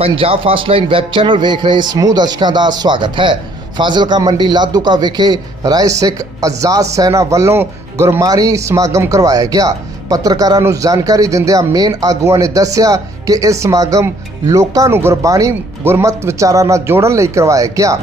Punjab fast line web channel ਵੇਖ ਰਹੇ ਸਮੂਹ ਦਰਸ਼ਕਾਂ ਦਾ ਸਵਾਗਤ ਹੈ। ਫਾਜ਼ਿਲਕਾ ਮੰਡੀ ਲਾਧੂਕਾ ਵਿਖੇ ਰਾਏ ਸਿੱਖ ਆਜ਼ਾਦ ਸੈਨਾ ਵੱਲੋਂ ਗੁਰਮਾਨੀ ਸਮਾਗਮ ਕਰਵਾਇਆ ਗਿਆ। ਪੱਤਰਕਾਰਾਂ ਨੂੰ ਜਾਣਕਾਰੀ ਦਿੰਦਿਆਂ ਮੇਨ ਆਗੂਆਂ ਨੇ ਦੱਸਿਆ ਕਿ ਇਹ ਸਮਾਗਮ ਲੋਕਾਂ ਨੂੰ ਗੁਰਬਾਣੀ, ਗੁਰਮਤ ਵਿਚਾਰਾਂ ਨਾਲ ਜੋੜਨ ਲਈ ਕਰਵਾਇਆ ਗਿਆ।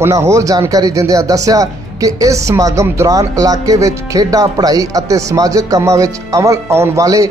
ਉਹਨਾਂ ਹੋਰ ਜਾਣਕਾਰੀ ਦਿੰਦਿਆਂ ਦੱਸਿਆ ਕਿ ਇਸ ਸਮਾਗਮ ਦੌਰਾਨ ਇਲਾਕੇ ਵਿੱਚ ਖੇਡਾਂ, ਪੜ੍ਹਾਈ ਅਤੇ ਸਮਾਜਿਕ ਕੰਮਾਂ ਵਿੱਚ ਅਮਲ ਆਉਣ ਵਾਲੇ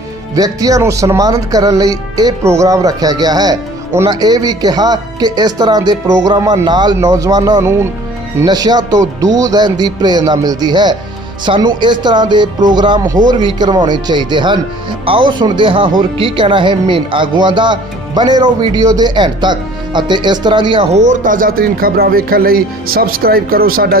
ਵਿਅਕਤੀਆਂ ਨੂੰ ਸਨਮਾਨਿਤ ਕਰਨ ਲਈ ਇਹ ਪ੍ਰੋਗਰਾਮ ਰੱਖਿਆ ਗਿਆ ਹੈ। ਉਹਨਾਂ ਇਹ ਵੀ ਕਿਹਾ ਕਿ ਇਸ ਤਰ੍ਹਾਂ ਦੇ ਪ੍ਰੋਗਰਾਮਾਂ ਨਾਲ ਨੌਜਵਾਨਾਂ ਨੂੰ ਨਸ਼ਿਆਂ ਤੋਂ ਦੂਰ ਰਹਿਣ ਦੀ ਪ੍ਰੇਰਣਾ ਮਿਲਦੀ ਹੈ। ਸਾਨੂੰ ਇਸ ਤਰ੍ਹਾਂ ਦੇ ਪ੍ਰੋਗਰਾਮ ਹੋਰ ਵੀ ਕਰਵਾਉਣੇ ਚਾਹੀਦੇ ਹਨ। ਆਓ ਸੁਣਦੇ ਹਾਂ ਹੋਰ ਕੀ ਕਹਿਣਾ ਹੈ ਮੇਨ ਆਗੂਆਂ ਦਾ। ਬਨੇ ਰਹੋ ਵੀਡੀਓ ਦੇ ਐਂਡ ਤੱਕ ਅਤੇ ਇਸ ਤਰ੍ਹਾਂ ਦੀਆਂ ਹੋਰ ਤਾਜ਼ਾ ਤਰੀਨ ਖਬਰਾਂ ਵੇਖਣ ਲਈ ਸਬਸਕ੍ਰਾਈਬ ਕਰੋ ਸਾਡਾ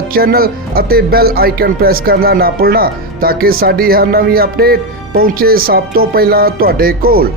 ਚੈਨਲ ਅਤੇ ਬੈਲ ਆਈਕਨ ਪ੍ਰੈਸ ਕਰਨਾ ਨਾ ਭੁੱਲਣਾ ਤਾਂ ਕਿ ਸਾਡੀ ਹਰ ਨਵੀਂ ਅਪਡੇਟ ਪਹੁੰਚੇ ਸਭ ਤੋਂ ਪਹਿਲਾਂ ਤੁਹਾਡੇ ਕੋਲ।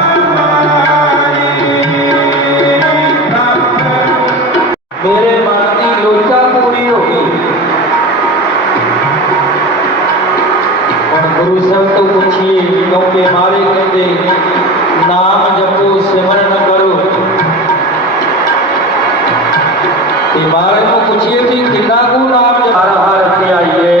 ਤੇ ਮਹਾਰਾਜ ਨੂੰ ਪੁੱਛੀਏ ਵੀ ਕਿੰਨਾ ਕੁ ਨਾਮ ਜਪ- ਹਰ ਹਰ ਧਿਆਈਏ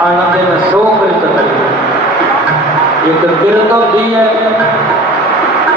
ਆਨੰਦ ਸੋ ਕ੍ਰਿਤ ਕਰੇ ਇੱਕ ਕਿਰਤ ਹੁੰਦੀ ਹੈ,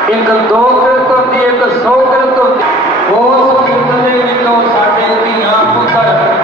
ਇੱਕ ਦੋ ਕਿਰਤ ਹੁੰਦੀ ਹੈ ਇੱਕ ਸੌ ਕਿਰਤ ਹੁੰਦੀ ਉਸ ਕਿਰਤ ਦੇ ਵਿੱਚੋਂ ਸਾਡੇ ਧੀਆਂ ਪੁੱਤਰ,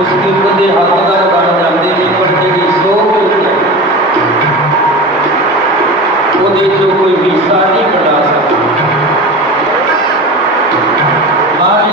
ਉਸ ਕਿਰਤ ਦੇ ਹੱਕਦਾਰ ਬਣ ਜਾਂਦੇ ਨੇ, ਪਰ ਜਿਹੜੀ ਸੋ ਕਿਰਤ ਉਹਦੇ ਚੋਂ ਕੋਈ ਹਿੱਸਾ ਨਹੀਂ ਬਣਾ ਸਕਦਾ।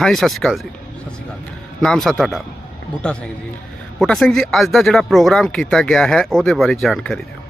ਹਾਂਜੀ ਸਤਿ ਸ਼੍ਰੀ ਅਕਾਲ ਜੀ। ਸਤਿ ਸ਼੍ਰੀ ਅਕਾਲ। ਨਾਮ ਸਾ ਤੁਹਾਡਾ? ਬੂਟਾ ਸਿੰਘ ਜੀ। ਬੂਟਾ ਸਿੰਘ ਜੀ ਅੱਜ ਦਾ ਜਿਹੜਾ ਪ੍ਰੋਗਰਾਮ ਕੀਤਾ ਗਿਆ ਹੈ ਉਹਦੇ ਬਾਰੇ ਜਾਣਕਾਰੀ ਦਿਓ।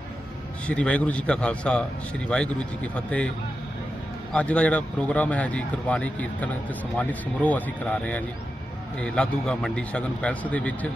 ਸ਼੍ਰੀ ਵਾਹਿਗੁਰੂ ਜੀ ਕਾ ਖਾਲਸਾ ਸ਼੍ਰੀ ਵਾਹਿਗੁਰੂ ਜੀ ਕੀ ਫਤਿਹ। ਅੱਜ ਦਾ ਜਿਹੜਾ ਪ੍ਰੋਗਰਾਮ ਹੈ ਜੀ ਕੁਰਬਾਨੀ ਕੀਰਤਨ ਤੇ ਸਮਾਨਿਤ ਸਮਾਰੋਹ ਅਸੀਂ ਕਰਾ ਰਹੇ ਹਾਂ ਜੀ। ਇਹ ਲਾਦੂਗਾ ਮੰਡੀ ਸ਼ਗਨ ਪੈਲਸ ਦੇ ਵਿੱਚ।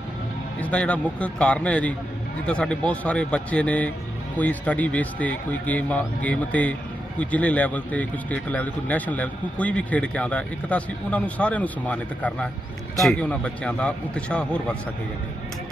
ਇਸ ਦਾ ਜਿਹੜਾ ਮੁੱਖ ਕਾਰਨ ਹੈ ਜੀ ਜਿੱਦਾਂ ਸਾਡੇ ਬਹੁਤ ਸਾਰੇ ਬੱਚੇ ਨੇ ਕੋਈ ਸਟੱਡੀ ਬੇਸ ਤੇ ਕੋਈ ਗੇਮ ਗੇਮ ਤੇ ਕੋਈ ਜ਼ਿਲ੍ਹੇ ਲੈਵਲ ਤੇ ਕੋਈ ਸਟੇਟ ਲੈਵਲ ਕੋਈ ਨੈਸ਼ਨਲ ਲੈਵਲ ਕੋਈ ਕੋਈ ਵੀ ਖੇਡ ਕੇ ਆਉਂਦਾ। ਇੱਕ ਤਾਂ ਅਸੀਂ ਉਹਨਾਂ ਨੂੰ ਸਾਰਿਆਂ ਨੂੰ ਸਨਮਾਨਿਤ ਕਰਨਾ ਹੈ ਤਾਂ। ਕਿ ਉਹਨਾਂ ਬੱਚਿਆਂ ਦਾ ਉਤਸ਼ਾਹ ਹੋਰ ਵੱਧ ਸਕੇ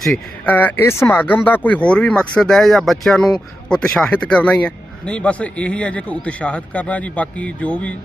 ਜੀ ਇਸ ਸਮਾਗਮ ਦਾ ਕੋਈ ਹੋਰ ਵੀ ਮਕਸਦ ਹੈ ਜਾਂ ਬੱਚਿਆਂ ਨੂੰ ਉਤਸ਼ਾਹਿਤ ਕਰਨਾ ਹੀ ਹੈ ਨਹੀਂ ਬਸ ਇਹੀ ਹੈ ਜੇ ਕਿ ਉਤਸ਼ਾਹਿਤ ਕਰਨਾ ਜੀ ਬਾਕੀ ਜੋ ਵੀ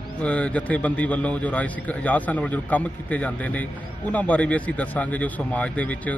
ਜਥੇਬੰਦੀ ਵੱਲੋਂ ਜੋ ਰਾਜ ਸਿੱਖ ਆਜ਼ਾਦ ਸਨ ਵੱਲੋਂ ਜੋ ਕੰਮ ਕੀਤੇ ਜਾਂਦੇ ਨੇ ਉਹਨਾਂ ਬਾਰੇ ਵੀ ਅਸੀਂ ਦੱਸਾਂਗੇ ਜੋ ਸਮਾਜ ਦੇ ਵਿੱਚ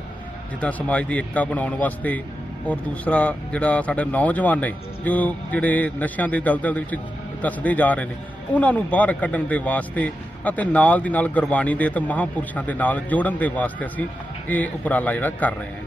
ਜਿੱਦਾਂ ਸਮਾਜ ਦੀ ਏਕਤਾ ਬਣਾਉਣ ਵਾਸਤੇ ਔਰ ਦੂਸਰਾ ਜਿਹੜਾ ਸਾਡੇ ਨੌਜਵਾਨ ਨੇ, ਜੋ ਜਿਹੜੇ ਨਸ਼ਿਆਂ ਦੇ ਦਲਦਲ ਦੇ ਵਿੱਚ ਤਸਦੇ ਜਾ ਰਹੇ ਨੇ, ਉਹਨਾਂ ਨੂੰ ਬਾਹਰ ਕੱਢਣ ਦੇ ਵਾਸਤੇ ਅਤੇ ਨਾਲ ਦੀ ਨਾਲ ਗੁਰਬਾਣੀ ਦੇ ਤੇ ਮਹਾਂਪੁਰਸ਼ਾਂ ਦੇ ਨਾਲ ਜੋੜਨ ਦੇ ਵਾਸਤੇ ਅਸੀਂ ਇਹ ਉਪਰਾਲਾ ਜਿਹੜਾ ਕਰ ਰਹੇ ਹਾਂ।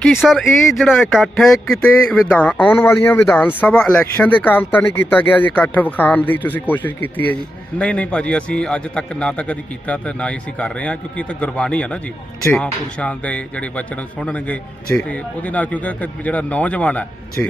ਕੀ ਸਰ ਇਹ ਜਿਹੜਾ ਇਕੱਠ ਹੈ ਕਿਤੇ ਵਿਧਾਨ ਆਉਣ ਵਾਲੀਆਂ ਵਿਧਾਨ ਸਭਾ ਇਲੈਕਸ਼ਨ ਦੇ ਕਾਰਨ ਤਾਂ ਨਹੀਂ ਕੀਤਾ ਗਿਆ ਜੇ ਇਕੱਠ ਵਿਖਾਉਣ ਦੀ ਤੁਸੀਂ ਕੋਸ਼ਿਸ਼ ਕੀਤੀ ਹੈ ਜੀ ਨਹੀਂ ਨਹੀਂ ਭਾਜੀ ਅਸੀਂ ਅੱਜ ਤੱਕ ਨਾ ਤਾਂ ਕਦੀ ਕੀਤਾ ਤੇ ਨਾ ਹੀ ਅਸੀਂ ਕਰ ਰਹੇ ਹਾਂ ਕਿਉਂਕਿ ਇਹ ਤਾਂ ਗੁਰਬਾਣੀ ਹੈ ਨਾ ਜੀ ਜੀ। ਮਹਾਂਪੁਰਸ਼ਾਂ ਦੇ ਜਿਹੜੇ ਬਚਨ ਸੁਣਨਗੇ। ਤੇ ਉਹਦੇ ਨਾਲ ਕਿਉਂਕਿ ਜਿਹੜਾ ਨੌਜਵਾਨ ਹੈ ਜੀ।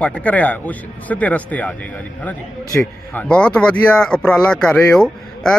ਭਟਕ ਰਿਹਾ ਹੈ, ਉਹ ਸਿੱਧੇ ਰਸਤੇ ਆ ਜਾਏਗਾ ਜੀ ਹੈ ਨਾ ਜੀ ਜੀ। ਬਹੁਤ ਵਧੀਆ ਉਪਰਾਲਾ ਕਰ ਰਹੇ ਹੋ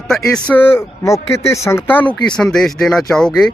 ਤਾਂ ਇਸ ਮੌਕੇ ਤੇ ਸੰਗਤਾਂ ਨੂੰ ਕੀ ਸੰਦੇਸ਼ ਦੇਣਾ ਚਾਹੋਗੇ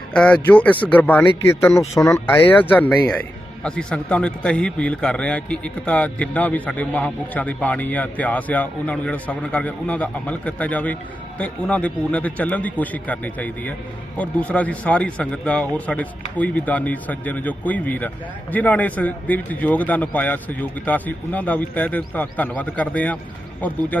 ਜੋ ਇਸ ਗੁਰਬਾਣੀ ਕੀਰਤਨ ਨੂੰ ਸੁਣਨ ਆਏ ਆ ਜਾਂ ਨਹੀਂ ਆਏ? ਅਸੀਂ ਸੰਗਤਾਂ ਨੂੰ ਇੱਕ ਤਾਂ ਇਹੀ ਅਪੀਲ ਕਰ ਰਹੇ ਹਾਂ ਕਿ ਇੱਕ ਤਾਂ ਜਿੰਨਾ ਵੀ ਸਾਡੇ ਮਹਾਂਪੁਰਸ਼ਾਂ ਦੀ ਬਾਣੀ ਆ ਇਤਿਹਾਸ ਆ ਉਹਨਾਂ ਨੂੰ ਜਿਹੜਾ ਸਵਰਨ ਕਰਕੇ ਉਹਨਾਂ ਦਾ ਅਮਲ ਕੀਤਾ ਜਾਵੇ ਤੇ ਉਹਨਾਂ ਦੇ ਪੂਰਨੇ ਤੇ ਚੱਲਣ ਦੀ ਕੋਸ਼ਿਸ਼ ਕਰਨੀ ਚਾਹੀਦੀ ਹੈ। ਔਰ ਦੂਸਰਾ ਅਸੀਂ ਸਾਰੀ ਸੰਗਤ ਦਾ ਹੋਰ ਸਾਡੇ ਕੋਈ ਵੀ ਦਾਨੀ ਸੱਜਣ ਜੋ ਕੋਈ ਵੀਰ ਆ, ਜਿਨ੍ਹਾਂ ਨੇ ਇਸ ਦੇ ਵਿੱਚ ਯੋਗਦਾਨ ਪਾਇਆ ਸਹਿਯੋਗਤਾ ਕੀਤਾ ਅਸੀਂ ਉਹਨਾਂ ਦਾ ਵੀ ਤਹਿ ਦਿਲ ਤੋਂ ਧੰਨਵਾਦ ਕਰਦੇ ਹਾਂ। ਔਰ ਦੂਜਾ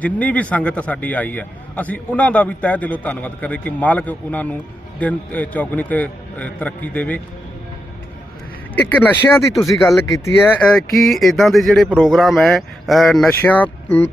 ਜਿੰਨੀ ਵੀ ਸੰਗਤ ਸਾਡੀ ਆਈ ਹੈ ਅਸੀਂ ਉਹਨਾਂ ਦਾ ਵੀ ਤਹਿ ਦਿਲੋਂ ਧੰਨਵਾਦ ਕਰਦੇ ਕਿ ਮਾਲਕ ਉਹਨਾਂ ਨੂੰ ਦਿਨ ਅ, ਤੇ ਤਰੱਕੀ ਦੇਵੇ। ਇੱਕ ਨਸ਼ਿਆਂ ਦੀ ਤੁਸੀਂ ਗੱਲ ਕੀਤੀ ਹੈ ਕੀ ਇਦਾਂ ਦੇ ਜਿਹੜੇ ਪ੍ਰੋਗਰਾਮ ਹੈ ਨਸ਼ਿਆਂ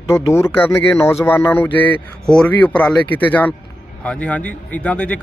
ਤੋਂ ਦੂਰ ਕਰਨਗੇ ਨੌਜਵਾਨਾਂ ਨੂੰ ਜੇ ਹੋਰ ਵੀ ਉਪਰਾਲੇ ਕੀਤੇ ਜਾਣ? ਹਾਂਜੀ ਹਾਂਜੀ ਇਦਾਂ ਦੇ ਜੇ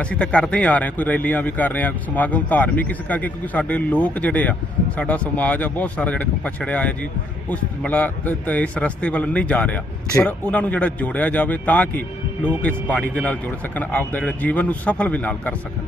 ਅਸੀਂ ਤਾਂ ਕਰਦੇ ਹੀ ਆ ਰਹੇ ਹਾਂ ਕੋਈ ਰੈਲੀਆਂ ਵੀ ਕਰ ਰਹੇ ਹਾਂ ਸਮਾਗਮ ਧਾਰਮਿਕ ਇਸ ਕਰਕੇ ਕਿਉਂਕਿ ਸਾਡੇ ਲੋਕ ਜਿਹੜੇ ਆ ਸਾਡਾ ਸਮਾਜ ਆ ਬਹੁਤ ਸਾਰਾ ਜਿਹੜਾ ਪਛੜਿਆ ਆ ਜੀ ਉਸ ਮਤਲਬ ਇਸ ਰਸਤੇ ਵੱਲ ਨਹੀਂ ਜਾ ਰਿਹਾ। ਪਰ ਉਹਨਾਂ ਨੂੰ ਜਿਹੜਾ ਜੋੜਿਆ ਜਾਵੇ ਤਾਂ ਕਿ ਲੋਕ ਇਸ ਬਾਣੀ ਦੇ ਨਾਲ ਜੁੜ ਸਕਣ ਆਪਦਾ ਜਿਹੜਾ ਜੀਵਨ ਨੂੰ ਸਫਲ ਵੀ ਨਾਲ ਕਰ ਸਕਣ।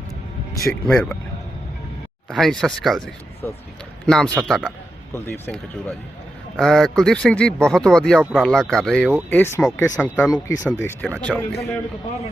ਜੀ ਮਿਹਰਬਾਨੀ। ਹਾਂਜੀ ਸਤਿ ਸ਼੍ਰੀ ਅਕਾਲ ਜੀ। ਸਤਿ ਸ੍ਰੀ ਅਕਾਲ ਨਾਮ ਸਰ ਤੁਹਾਡਾ? ਕੁਲਦੀਪ ਸਿੰਘ ਕਚੂਰਾ ਜੀ। ਅ, ਕੁਲਦੀਪ ਸਿੰਘ ਜੀ ਬਹੁਤ ਵਧੀਆ ਉਪਰਾਲਾ ਕਰ ਰਹੇ ਹੋ। ਇਸ ਮੌਕੇ ਸੰਗਤਾਂ ਨੂੰ ਕੀ ਸੰਦੇਸ਼ ਦੇਣਾ ਚਾਹੋਗੇ?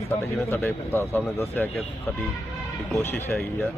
ਸਾਡੇ ਜਿਵੇਂ ਸਾਡੇ ਭਰਾ ਸਾਹਿਬ ਨੇ ਦੱਸਿਆ ਕਿ ਸਾਡੀ ਜਿਹੜੀ ਕੋਸ਼ਿਸ਼ ਹੈਗੀ ਆ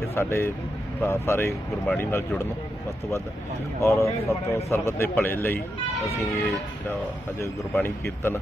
ਕਿ ਸਾਡੇ ਭਰਾ ਸਾਰੇ ਗੁਰਬਾਣੀ ਨਾਲ ਜੁੜਨ ਵੱਧ ਤੋਂ ਵੱਧ। ਔਰ ਸਭ ਤੋਂ ਸਰਬਤ ਦੇ ਭਲੇ ਲਈ ਅਸੀਂ ਇਹ ਜਿਹੜਾ ਅੱਜ ਗੁਰਬਾਣੀ ਕੀਰਤਨ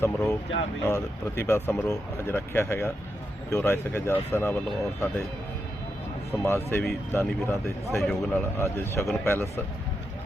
ਸਮਾਰੋਹ ਅ, ਪ੍ਰਤਿਭਾ ਸਮਾਰੋਹ ਅੱਜ ਰੱਖਿਆ ਹੈਗਾ ਜੋ ਰਾਜ ਸਕੇ ਆਜ਼ਾਦ ਸੈਨਾ ਵੱਲੋਂ ਔਰ ਸਾਡੇ ਸਮਾਜ ਸੇਵੀ ਦਾਨੀ ਵੀਰਾਂ ਦੇ ਸਹਿਯੋਗ ਨਾਲ ਅੱਜ ਸ਼ਗਨ ਪੈਲਸ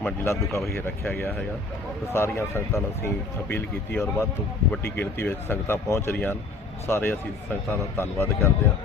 ਮੰਡੀ ਲਾਧੂਕਾ ਵਿਖੇ ਰੱਖਿਆ ਗਿਆ ਹੈਗਾ। ਤੇ ਸਾਰੀਆਂ ਸੰਗਤਾਂ ਨੂੰ ਅਸੀਂ ਅਪੀਲ ਕੀਤੀ ਔਰ ਵੱਧ ਤੋਂ ਵੱਡੀ ਗਿਣਤੀ ਵਿੱਚ ਸੰਗਤਾਂ ਪਹੁੰਚ ਰਹੀਆਂ ਹਨ। ਸਾਰੇ ਅਸੀਂ ਸੰਗਤਾਂ ਦਾ ਧੰਨਵਾਦ ਕਰਦੇ ਹਾਂ।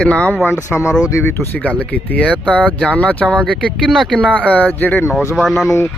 ਇਨਾਮ ਵੰਡ ਸਮਾਰੋਹ ਦੀ ਵੀ ਤੁਸੀਂ ਗੱਲ ਕੀਤੀ ਹੈ। ਤਾਂ ਜਾਨਣਾ ਚਾਹਾਂਗੇ ਕਿ ਕਿੰਨਾ ਕਿੰਨਾ ਜਿਹੜੇ ਨੌਜਵਾਨਾਂ ਨੂੰ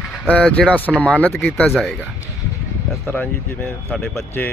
ਜਿਹੜਾ ਸਨਮਾਨਿਤ ਕੀਤਾ ਜਾਏਗਾ? ਇਸ ਤਰ੍ਹਾਂ ਜੀ ਜਿਵੇਂ ਸਾਡੇ ਬੱਚੇ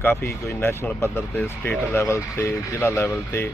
ਕਾਫੀ ਕੋਈ ਨੈਸ਼ਨਲ ਪੱਧਰ ਤੇ ਸਟੇਟ ਲੈਵਲ ਤੇ ਜ਼ਿਲ੍ਹਾ ਲੈਵਲ ਤੇ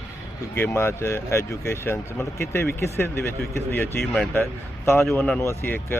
ਗੇਮਾਂ 'ਚ ਐਜੂਕੇਸ਼ਨ 'ਚ, ਮਤਲਬ ਕਿਤੇ ਵੀ, ਕਿਸੇ ਦੇ ਵਿੱਚ ਵੀ ਕਿਸੇ ਦੀ ਅਚੀਵਮੈਂਟ ਹੈ, ਤਾਂ ਜੋ ਉਹਨਾਂ ਨੂੰ ਅਸੀਂ ਇੱਕ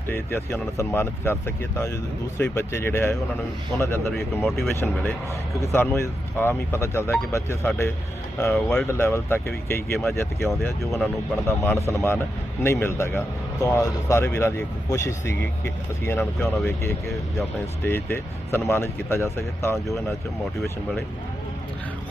ਸਟੇਜ ਤੇ ਅਸੀਂ ਉਹਨਾਂ ਨੂੰ ਸਨਮਾਨਿਤ ਕਰ ਸਕੀਏ, ਤਾਂ ਜੋ ਦੂਸਰੇ ਬੱਚੇ ਜਿਹੜੇ ਆਏ ਉਹਨਾਂ ਨੂੰ, ਉਹਨਾਂ ਦੇ ਅੰਦਰ ਵੀ ਇੱਕ ਮੋਟੀਵੇਸ਼ਨ ਮਿਲੇ। ਕਿਉਂਕਿ ਸਾਨੂੰ ਇਹ ਆਮ ਹੀ ਪਤਾ ਚੱਲਦਾ ਕਿ ਬੱਚੇ ਸਾਡੇ ਵਰਲਡ ਲੈਵਲ ਤੱਕ ਵੀ ਕਈ ਗੇਮਾਂ ਜਿੱਤ ਕੇ ਆਉਂਦੇ ਆ, ਜੋ ਉਹਨਾਂ ਨੂੰ ਬਣਦਾ ਮਾਣ ਸਨਮਾਨ ਨਹੀਂ ਮਿਲਦਾਗਾ ਤਾਂ ਸਾਰੇ ਵੀਰਾਂ ਦੀ ਇੱਕ ਕੋਸ਼ਿਸ਼ ਸੀਗੀ ਕਿ ਅਸੀਂ ਇਹਨਾਂ ਨੂੰ ਕਿਉਂ ਨਾ ਵੇਖ ਕਿ ਇੱਕ ਜਾਂ ਆਪਣੇ ਸਟੇਜ ਤੇ ਸਨਮਾਨਿਤ ਕੀਤਾ ਜਾ ਸਕੇ, ਤਾਂ ਜੋ ਇਹਨਾਂ 'ਚ ਮੋਟੀਵੇਸ਼ਨ ਮਿਲੇ।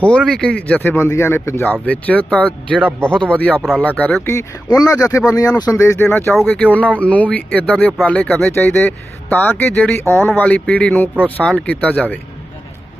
ਹੋਰ ਵੀ ਕਈ ਜਥੇਬੰਦੀਆਂ ਨੇ ਪੰਜਾਬ ਵਿੱਚ ਤਾਂ ਜਿਹੜਾ ਬਹੁਤ ਵਧੀਆ ਉਪਰਾਲਾ ਕਰ ਰਹੇ ਹੋ ਕਿ ਉਹਨਾਂ ਜਥੇਬੰਦੀਆਂ ਨੂੰ ਸੰਦੇਸ਼ ਦੇਣਾ ਚਾਹੋਗੇ ਕਿ ਉਹਨਾਂ ਨੂੰ ਵੀ ਇਦਾਂ ਦੇ ਉਪਰਾਲੇ ਕਰਨੇ ਚਾਹੀਦੇ ਤਾਂ ਕਿ ਜਿਹੜੀ ਆਉਣ ਵਾਲੀ ਪੀੜ੍ਹੀ ਨੂੰ ਪ੍ਰੋਤਸਾਹਨ ਕੀਤਾ ਜਾਵੇ?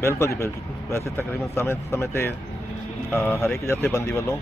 ਬਿਲਕੁਲ ਜੀ ਬਿਲਕੁਲ। ਵੈਸੇ ਤਕਰੀਬਨ ਸਮੇਂ ਸਮੇਂ ਤੇ ਹਰੇਕ ਜਥੇਬੰਦੀ ਵੱਲੋਂ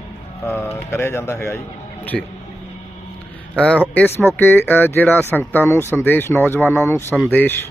ਕਰਿਆ ਜਾਂਦਾ ਹੈਗਾ ਜੀ। ਜੀ ਇਸ ਮੌਕੇ ਜਿਹੜਾ ਸੰਗਤਾਂ ਨੂੰ ਸੰਦੇਸ਼ ਨੌਜਵਾਨਾਂ ਨੂੰ ਸੰਦੇਸ਼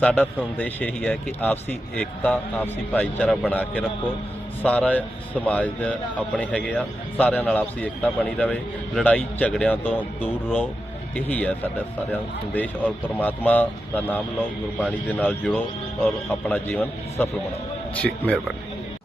ਸਾਡਾ ਸੰਦੇਸ਼ ਇਹੀ ਹੈ ਕਿ ਆਪਸੀ ਏਕਤਾ ਆਪਸੀ ਭਾਈਚਾਰਾ ਬਣਾ ਕੇ ਰੱਖੋ। ਸਾਰਾ ਸਮਾਜ ਆਪਣੇ ਹੈਗੇ ਆ। ਸਾਰਿਆਂ ਨਾਲ ਆਪਸੀ ਏਕਤਾ ਬਣੀ ਰਵੇ। ਲੜਾਈ ਝਗੜਿਆਂ ਤੋਂ ਦੂਰ ਰਹੋ। ਇਹੀ ਹੈ ਸਾਡਾ ਸਾਰਿਆਂ ਦਾ ਸੰਦੇਸ਼। ਔਰ ਪ੍ਰਮਾਤਮਾ ਦਾ ਨਾਮ ਲਓ ਗੁਰਬਾਣੀ ਦੇ ਨਾਲ ਜੁੜੋ ਔਰ ਆਪਣਾ ਜੀਵਨ ਸਫਲ ਬਣਾਓ। ਜੀ ਮਿਹਰਬਾਨੀ।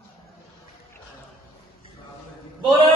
ਬੋਲੇ।